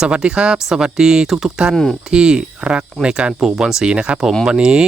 สวัสดีครับ สวัสดีทุกๆทท่านที่รักในการปลูกบอนสีนะครับผมวันนี้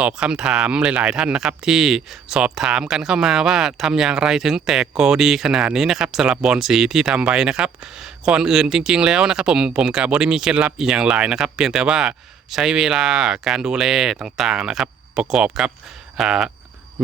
ตอบคำถามหลาย ๆ ท่านนะครับ ที่สอบถามกันเข้ามาว่าทำอย่างไรถึงแตกโกดีขนาดนี้นะครับสำหรับบอนสีที่ทำไว้นะครับก่อนอื่นจริง ๆ แล้วนะครับ ผมผมกับบได้มีเคล็ดลับอีกอย่างหลายนะครับ เพียงแต่ว่าใช้เวลาการดูแลต่างๆนะครับ ประกอบกับ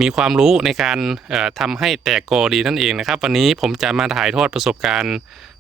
มีความรู้ในการเอ่อทำให้แตกโกดีนั่นเองนะครับ วันนี้ผมจะมาถ่ายทอดประสบการณ์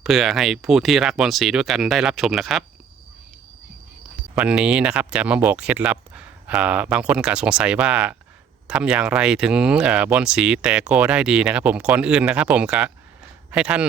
เพื่อให้ผู้ที่รักบอลสีด้วยกันได้รับชมนะครับ วันนี้นะครับจะมาบอกเคล็ดลับบางคนก็สงสัยว่าทำอย่างไรถึงอบอลสีแตกโกได้ดีนะครับ ผมก่อนอื่นนะครับผมก็ให้ท่าน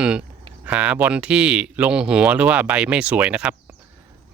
หาบอลที่ลงหัวหรือว่าใบไม่สวยนะครับ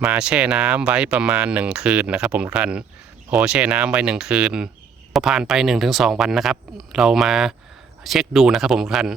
มาแช่น้ำไว้ประมาณ 1 คืนนะครับ ผมทุกท่านพอแช่น้ำไว้ 1 คืนพอผ่านไป 1-2 วันนะครับ เรามาเช็คดูนะครับผมทุกท่าน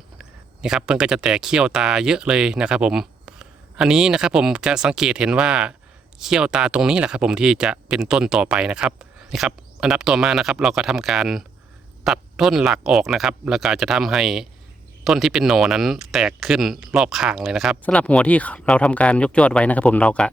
นะครับเพิ่นก็จะแตกเขี้ยวตาเยอะเลยนะครับผม อันนี้นะครับผมจะสังเกตเห็นว่าเขี้ยวตาตรงนี้แหละครับผมที่จะเป็นต้นต่อไปนะครับนี่ครับอันดับต่อมานะครับเราก็ทำการตัดต้นหลักออกนะครับ แล้วก็จะทำให้ต้นที่เป็นหนอนั้นแตกขึ้นรอบข้างเลยนะครับสำหรับหัวที่เราทำการยกยอดไว้นะครับ ผมเราก็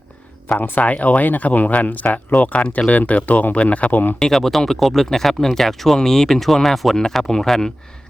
ฝังซ้ายเอาไว้นะครับผมท่านกะโลการเจริญเติบโตของเพิ่นนะครับผมนี่ก็บ่ต้องไปกบลึกนะครับเนื่องจากช่วงนี้เป็นช่วงหน้าฝนนะครับผมท่าน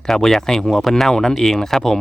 ก็บ่อยากให้หัวเพิ่นเน่านั่นเองนะครับผม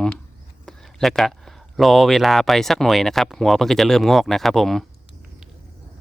แล้วก็รอเวลาไปสักหน่อยนะครับ หัวเพิ่นก็จะเริ่มงอกนะครับผม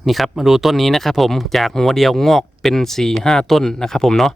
นี่ครับมาดูต้นนี้นะครับผมจากหัวเดียวงอกเป็น4ี่ห้าต้นนะครับผมเนาะ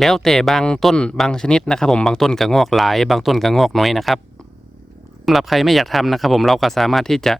แล้วแต่บางต้นบางชนิดนะครับ ผมบางต้นก็งอกหลาย บางต้นก็งอกน้อยนะครับสำหรับใครไม่อยากทำนะครับ ผมเราก็สามารถที่จะ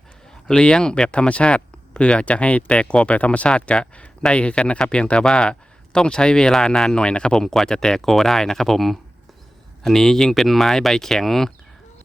เลี้ยงแบบธรรมชาติ เพื่อจะให้แตกกอแบบธรรมชาติก็ได้คือกันนะครับ เพียงแต่ว่าต้องใช้เวลานานหน่อยนะครับ ผมกว่าจะแตกกอได้นะครับ ผม อันนี้ยิ่งเป็นไม้ใบแข็ง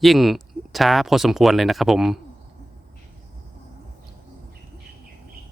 ยิ่งช้าพอสมควรเลยนะครับ ผม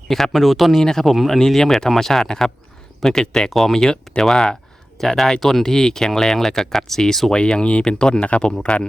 นี่ครับมาดูต้นนี้นะครับ ผมอันนี้เลี้ยงแบบธรรมชาตินะครับเพิ่งเกิดแตกกอมาเยอะ แต่ว่าจะได้ต้นที่แข็งแรงและก็กัดสีสวยอย่างนี้เป็นต้นนะครับ ผมทุกท่าน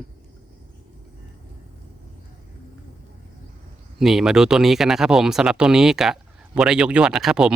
นี่มาดูตัวนี้กันนะครับผมสำหรับตัวนี้กะบได้ยกยอดนะครับผม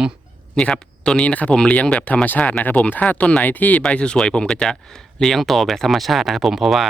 นี่ครับตัวนี้นะครับผมเลี้ยงแบบธรรมชาตินะครับผมถ้าต้นไหนที่ใบสวยๆผมก็จะเลี้ยงต่อแบบธรรมชาตินะครับผมเพราะว่า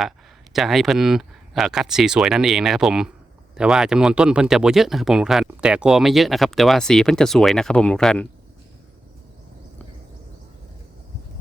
จะให้เพิ่นกัดสีสวยนั่นเองนะครับผมแต่ว่าจำนวนต้นเพิ่นจะบ่เยอะนะครับผมทุกท่านแต่ก็ไม่เยอะนะครับ แต่ว่าสีเพิ่นจะสวยนะครับผมทุกท่าน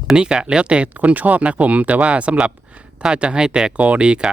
อันนี้กะแล้วแต่คนชอบนะครับผมแต่ว่าสำหรับถ้าจะให้แตกกอดีกะ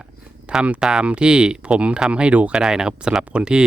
ทำตามที่ผมทำให้ดูก็ได้นะครับสำหรับคนที่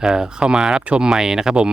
เเข้ามารับชมใหม่นะครับผม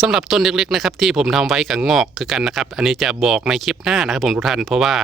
สำหรับต้นเล็กๆนะครับที่ผมทำไว้กับงอกคือกันนะครับ อันนี้จะบอกในคลิปหน้านะครับผมทุกท่าน เพราะว่า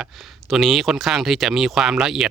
ตัวนี้ค่อนข้างที่จะมีความละเอียด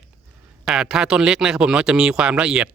อ่าถ้าต้นเล็กนะครับผมเนาะจะมีความละเอียด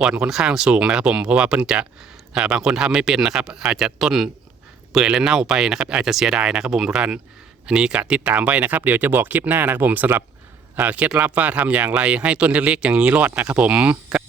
อ่อนค่อนข้างสูงนะครับผมเพราะว่าเพิ่นจะาบางคนทำไม่เป็นนะครับ อาจจะต้นเปื่อยและเน่าไปนะครับ อาจจะเสียดายนะครับผมทุกท่าน อันนี้กะติดตามไว้นะครับ เดี๋ยวจะบอกคลิปหน้านะครับผมสำหรับ เคล็ดลับว่าทำอย่างไรให้ต้นเล็กๆอย่างนี้รอดนะครับผม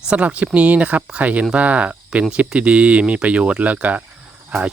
สำหรับคลิปนี้นะครับใครเห็นว่าเป็นคลิปที่ดีมีประโยชน์แล้วก็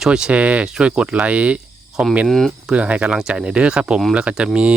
ช่วยแชร์ ช่วยกดไลค์คอมเมนต์เพื่อให้กำลังใจในอยเด้อครับผมแล้วก็จะมี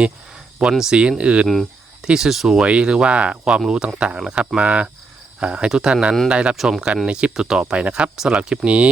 บอลสีอื่นๆที่สวยๆหรือว่าความรู้ต่างๆนะครับมาอ่าให้ทุกท่านนั้นได้รับชมกันในคลิปต่อๆไปนะครับสำหรับคลิปนี้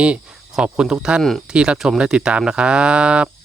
ขอบคุณทุกท่านที่รับชมและติดตามนะครับ